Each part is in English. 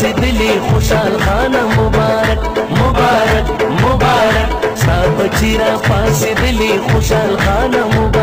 सिदली खुशाल खाना मुबारक मुबारक मुबारक। साब चीरा पास दिली खुशाल खाना मुबारक।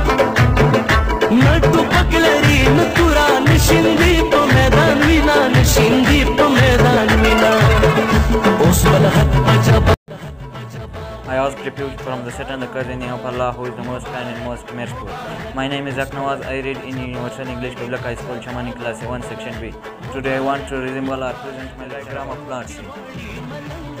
I ask refuge from the Satan, the cousin of Allah, who is the most kind and most merciful. My name is Aknawaz. I read in Universal English Public High School, Chamani Class 1, Section B. Today I want to resemble or present my diagram of plants.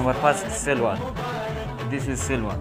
Number first, cell wall. This is cell wall.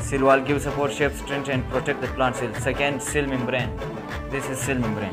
Cell wall gives support, shape, strength and protect the plant cell. Second, cell membrane. This is cell membrane.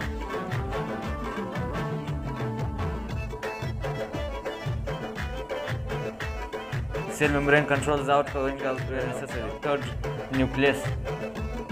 Cell membrane controls outgoing out where necessary. Third, nucleus.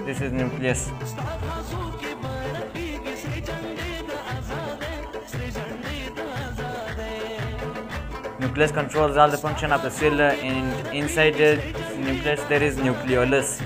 This is nucleus. Nucleus controls all the function of the cell and inside the nucleus there is nucleolus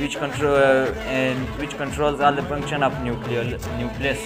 which control uh, and which controls all the function of nucleol nucleus.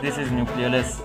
This is nucleolus.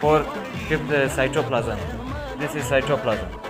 Fourth, fifth, uh, cytoplasm. This is cytoplasm.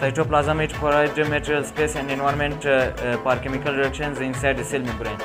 Cytoplasm it provides material space and environment uh, uh, for chemical reactions inside the cell membrane.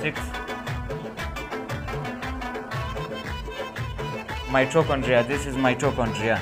6. Mitochondria. This is mitochondria.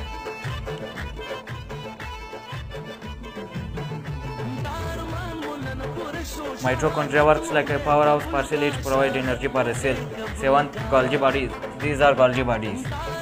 Mitochondria works like a powerhouse partially to provide energy for a cell. 7th Golgi bodies. These are Golgi bodies.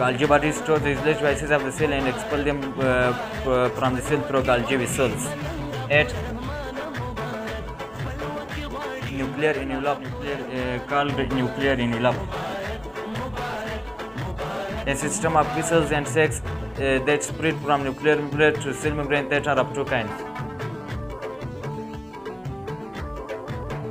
Golgi bodies store the useless devices of the cell and expel them uh, from the cell through Golgi vessels. 8. Nuclear envelope, nuclear, uh, called nuclear envelope. A system of vessels and uh, that spread from nuclear membrane to cell membrane that are of two kinds.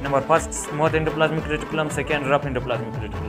Number first, smooth endoplasmic reticulum. Second, rough endoplasmic reticulum.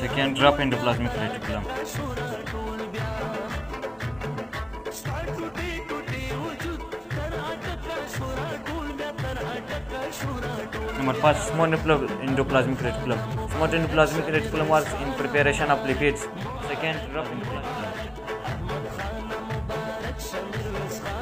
Second, rough endoplasmic reticulum. Number first, smooth endoplasmic reticulum. Smooth endoplasmic reticulum works in preparation of lipids. Second, rough endoplasmic.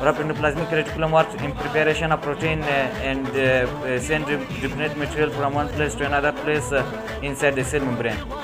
Rough endoplasmic reticulum works in preparation of protein uh, and uh, send definite material from one place to another place uh, inside the cell membrane.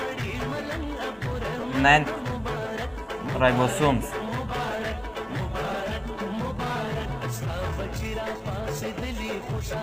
Ninth, ribosomes.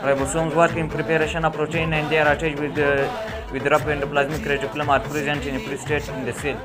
Ribosomes work in preparation of protein and they are attached with the with rough endoplasmic reticulum are present in every state in the cell.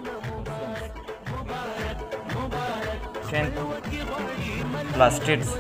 Tenth, plastids.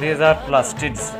These are plastids.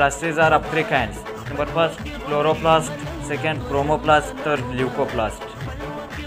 Plastids are of three kinds. Number first, chloroplast, second chromoplast, third leucoplast.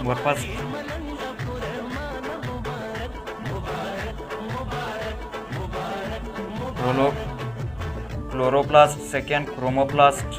What first? Chloro- chloroplast, second chromoplast,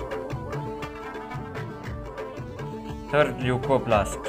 third leucoplast.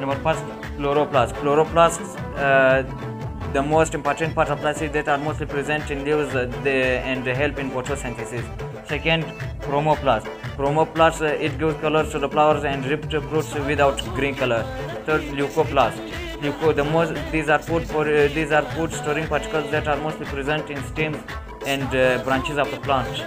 Number first, chloroplast. Chloroplasts, uh, the most important part of plastids that are mostly present in leaves uh, and help in photosynthesis. Second, chromoplast. Chromoplast, uh, it gives colors to the flowers and ripped fruits without green color. Third, leucoplast. Leuco, the most these are food for uh, these are food storing particles that are mostly present in stems and uh, branches of the plant.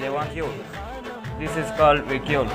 Levancule. This is called vacuole.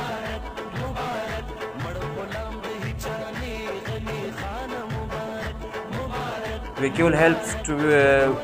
Vacuole helps to uh,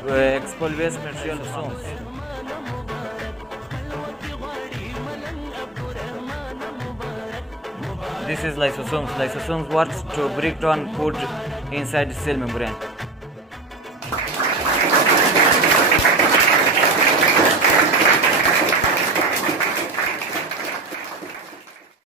uh, expel waste material source. This is lysosomes. Lysosomes works to break down food inside cell membrane.